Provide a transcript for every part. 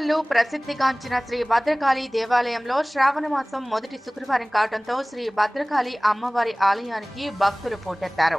వరంగల్లో ప్రసిద్ధిగాంచిన శ్రీ భద్రకాళి దేవాలయంలో శ్రావణ మాసం మొదటి శుక్రవారం కావడంతో శ్రీ భద్రకాళి అమ్మవారి ఆలయానికి భక్తులు పోటెత్తారు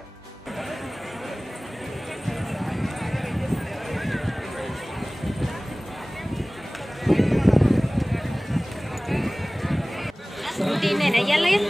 Tine na yala yun.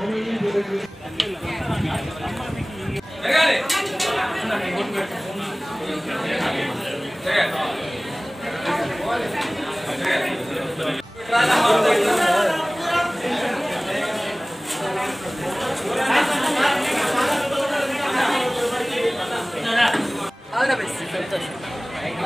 All the best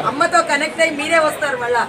అమ్మతో కనెక్ట్ అయ్యి మీరే వస్తారు మళ్ళా.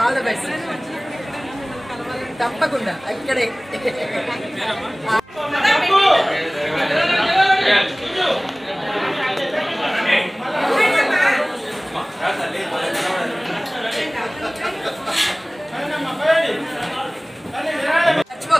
All the best? తప్పకుండా ఇక్కడే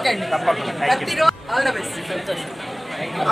మర్చిపోకండి ప్రతిరోజు ఆల్ ద బెస్ట్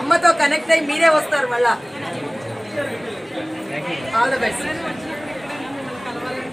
అమ్మతో కనెక్ట్ అయ్యి మీరే వస్తారు మళ్ళా. ఆల్ ద బెస్ట్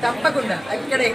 తప్పకుండా. ఇక్కడే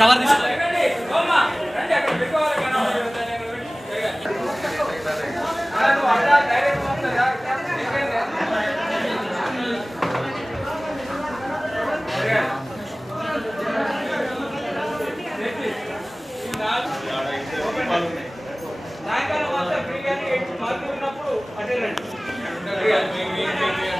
కవర్ తీసుకో.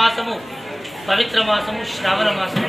మాసము పవిత్ర మాసము శ్రావణ మాసము.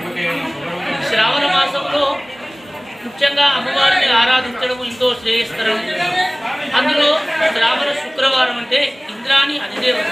శ్రావణ మాసంలో ముఖ్యంగా అమ్మవారిని ఆరాధించడం ఎంతో శ్రేయస్కరం. అందులో శ్రావణ శుక్రవారం అంటే ఇంద్రాణి అధిదేవత.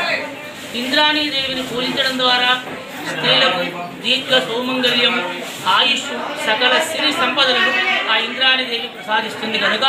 ఇంద్రాణి దేవిని పూజించడం ద్వారా స్త్రీలకు దీర్ఘ సౌమంగళ్యము ఆయుష్ సకల సిరి సంపదలను ఆ ఇంద్రాణి దేవి ప్రసాదిస్తుంది కనుక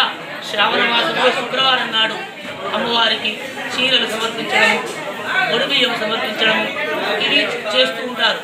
శ్రావణ మాసంలో శుక్రవారం నాడు అమ్మవారికి చీరలు సమర్పించడం ఒడిబియ్యం సమర్పించడం ఉంటారు.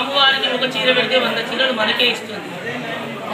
అమ్మవారికి ఒక చీర పెడితే వంద చీరలు మనకే ఇస్తుంది.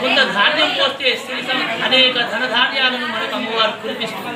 కొంత ధాన్యం పోస్తే శ్రీసం అనేక ధనధాన్యాలను మనకు అమ్మవారు కురిపిస్తుంది.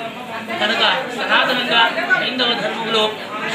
కనుక సనాతనంగా హైందవ ధర్మంలో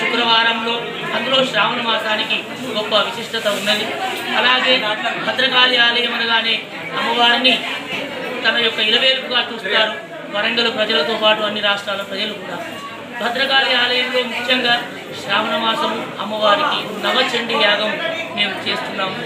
శుక్రవారంలో అందులో శ్రావణ మాసానికి గొప్ప విశిష్టత ఉన్నది. అలాగే భద్రకాళి ఆలయం అనగానే అమ్మవారిని తన యొక్క ఇలవేలుపుగా చూస్తారు. వరంగల్ ప్రజలతో పాటు అన్ని రాష్ట్రాల ప్రజలు కూడా. భద్రకాళి ఆలయంలో ముఖ్యంగా శ్రావణ మాసము అమ్మవారికి నవచండి యాగం మేము చేస్తున్నాము.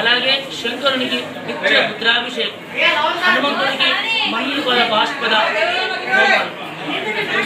అలాగే శంకరునికి నిత్య రుద్రాభిషేకం హనుమంతుడికి మణిపద బాష్పద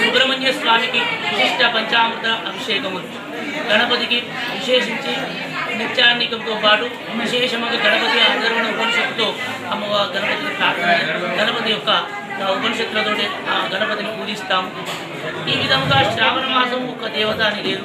సుబ్రహ్మణ్య స్వామికి విశిష్ట పంచామృత అభిషేకములు గణపతికి విశేషించి నిత్యాన్నికంతో పాటు విశేషముగా గణపతి ఆదరణ ఉపనిషత్తుతో అమ్మవారి గణపతిని ప్రార్థన గణపతి యొక్క ఆ ఉపనిషత్తులతో ఆ గణపతిని పూజిస్తాం. ఈ విధంగా శ్రావణ మాసం ఒక దేవత అని లేదు.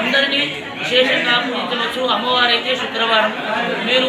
అందరినీ విశేషంగా పూజించవచ్చు. అమ్మవారైతే శుక్రవారం. మీరు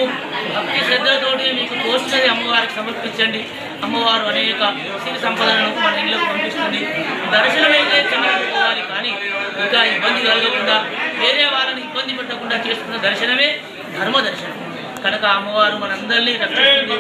భక్తి శ్రద్ధలతోటి మీకు తోచినది అమ్మవారికి సమర్పించండి. అమ్మవారు అనేక సిరి సంపదలను మన ఇళ్ళకు పంపిస్తుంది. దర్శనమైతే చెందకపోవాలి కానీ ఇంకా ఇబ్బంది కలగకుండా వేరే వాళ్ళని ఇబ్బంది పెట్టకుండా చేసుకున్న దర్శనమే ధర్మ దర్శనం. కనుక అమ్మవారు మనందరినీ రక్షిస్తుంది.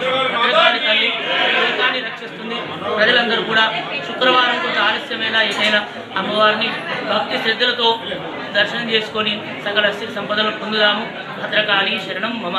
తల్లి లోకాన్ని రక్షిస్తుంది. ప్రజలందరూ కూడా శుక్రవారం కొంత ఆలస్యమైన ఏదైనా అమ్మవారిని భక్తి శ్రద్ధలతో దర్శనం చేసుకొని సకల సిరి సంపదలు పొందుదాము. భద్రకాళి శరణం మమ.